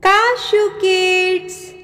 Kaashu Kids.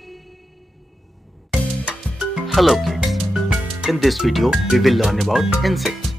Hello kids. In this video we will learn about insects.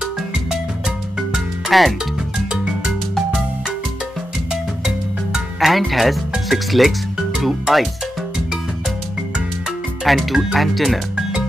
Ant. Ant has 6 legs, 2 eyes and 2 antennae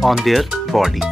on their body.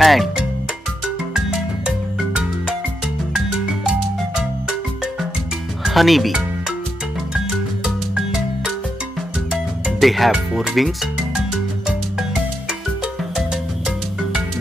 Ant. Honeybee. They have 4 wings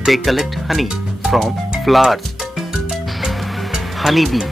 They collect honey from flowers. Honeybee.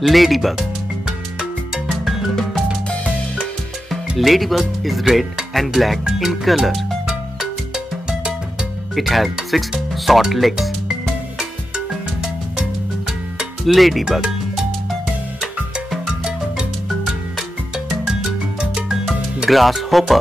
Ladybug. Ladybug is red and black in color. It has six short legs. Ladybug. Grasshopper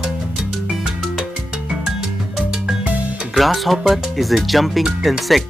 Grasshopper is a jumping insect.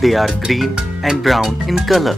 They are green and brown in color.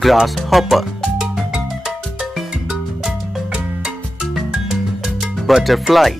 Grasshopper Butterfly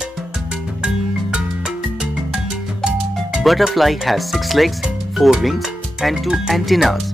Butterfly has 6 legs, 4 wings and 2 antennas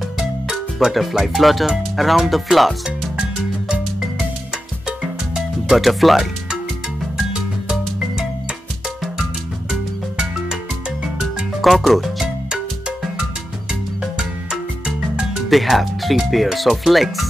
butterfly flutter around the flowers. Butterfly Cockroach They have three pairs of legs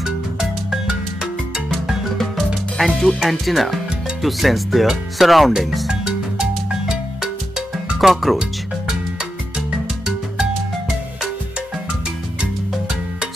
and two antennae to sense their surroundings. Cockroach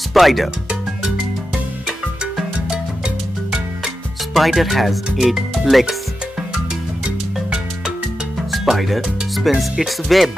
Spider Spider has 8 legs. Spider spins its web.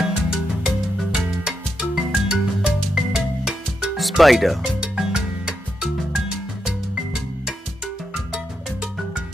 Spider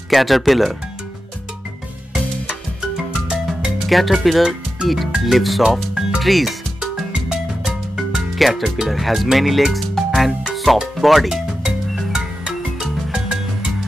Caterpillar Caterpillar eat leaves of trees. Caterpillar has many legs and soft body.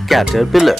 Caterpillar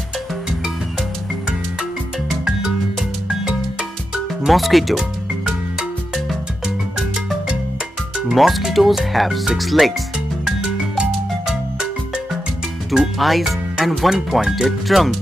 Mosquito Mosquitoes have six legs, two eyes and one pointed trunk.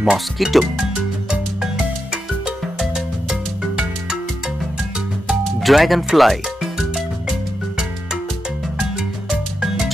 Mosquito Dragonfly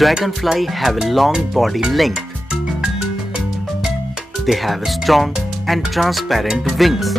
Dragonfly have a long body length. They have strong and transparent wings.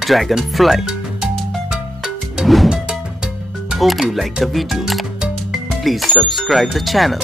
Dragonfly Hope you like the videos. Please subscribe the channel.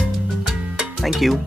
Thank you.